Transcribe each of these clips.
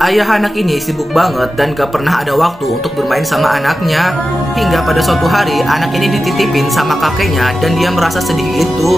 Ayah anak ini sibuk banget dan gak pernah ada waktu untuk bermain sama anaknya. Hingga pada suatu hari anak ini dititipin sama kakeknya dan dia merasa sedih itu.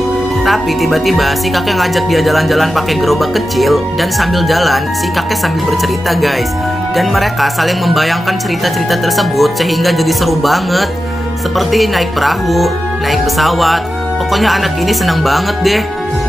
Tapi tiba-tiba si kakek ngajak dia jalan-jalan pakai gerobak kecil dan sambil jalan si kakek sambil bercerita guys. Dan mereka saling membayangkan cerita-cerita tersebut sehingga jadi seru banget. Seperti naik perahu, naik pesawat. Pokoknya anak ini senang banget deh.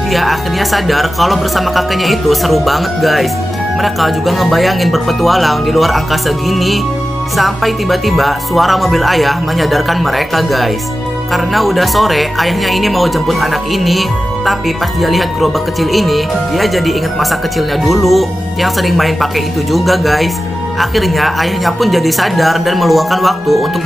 Dia akhirnya sadar kalau bersama kakeknya itu seru banget guys mereka juga ngebayangin berpetualang di luar angkasa gini. Sampai tiba-tiba suara mobil ayah menyadarkan mereka guys. Karena udah sore, ayahnya ini mau jemput anak ini. Tapi pas dia lihat gerobak kecil ini, dia jadi inget masa kecilnya dulu yang sering main pakai itu juga guys. Akhirnya ayahnya pun jadi sadar dan meluangkan waktu untuk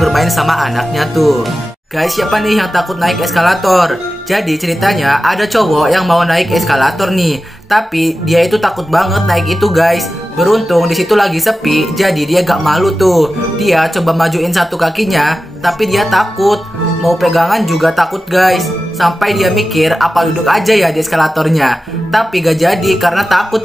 bermain sama anaknya tuh. Guys, siapa nih yang takut naik eskalator? Jadi ceritanya ada cowok yang mau naik eskalator nih, tapi dia itu takut banget naik itu guys. Beruntung di situ lagi sepi, jadi dia gak malu tuh. Dia coba majuin satu kakinya, tapi dia takut. Mau pegangan juga takut guys. Sampai dia mikir apa duduk aja ya di eskalatornya. Tapi gak jadi karena takut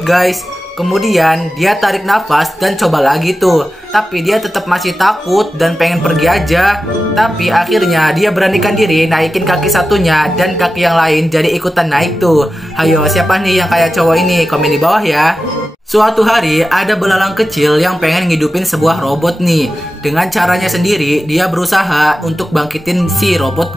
guys. Kemudian dia tarik nafas dan coba lagi tuh. Tapi dia tetap masih takut dan pengen pergi aja. Tapi akhirnya dia beranikan diri naikin kaki satunya dan kaki yang lain jadi ikutan naik tuh. Hayo siapa nih yang kayak cowok ini? Komen di bawah ya. Suatu hari ada belalang kecil yang pengen ngidupin sebuah robot nih. Dengan caranya sendiri dia berusaha untuk bangkitin si robot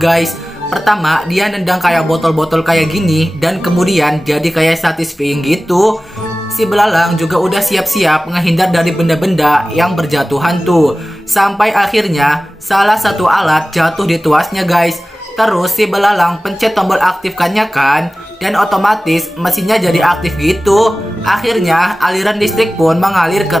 guys. Pertama dia nendang kayak botol-botol kayak gini dan kemudian jadi kayak satisfying gitu si belalang juga udah siap-siap menghindar dari benda-benda yang berjatuhan tuh. Sampai akhirnya salah satu alat jatuh di tuasnya guys. Terus si belalang pencet tombol aktifkannya kan dan otomatis mesinnya jadi aktif gitu. Akhirnya aliran listrik pun mengalir ke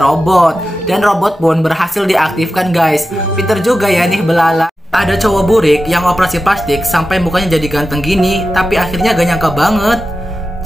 robot dan robot pun berhasil diaktifkan guys. Pinter juga ya nih belalang. Ada cowok burik yang operasi plastik sampai mukanya jadi ganteng gini, tapi akhirnya gak nyangka banget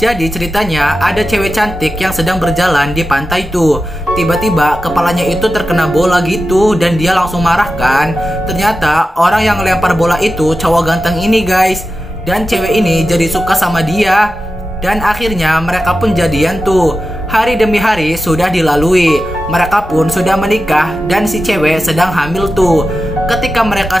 jadi ceritanya ada cewek cantik yang sedang berjalan di pantai tuh. Tiba-tiba kepalanya itu terkena bola gitu dan dia langsung marah kan. Ternyata orang yang lempar bola itu cowok ganteng ini guys. Dan cewek ini jadi suka sama dia. Dan akhirnya mereka pun jadian tuh. Hari demi hari sudah dilalui. Mereka pun sudah menikah dan si cewek sedang hamil tuh. Ketika mereka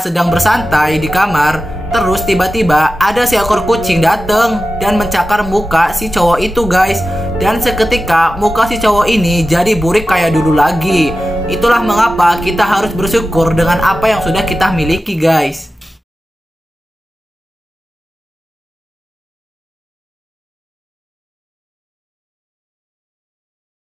sedang bersantai di kamar, Terus tiba-tiba ada seekor kucing dateng dan mencakar muka si cowok itu guys. Dan seketika muka si cowok ini jadi burik kayak dulu lagi. Itulah mengapa kita harus bersyukur dengan apa yang sudah kita miliki guys.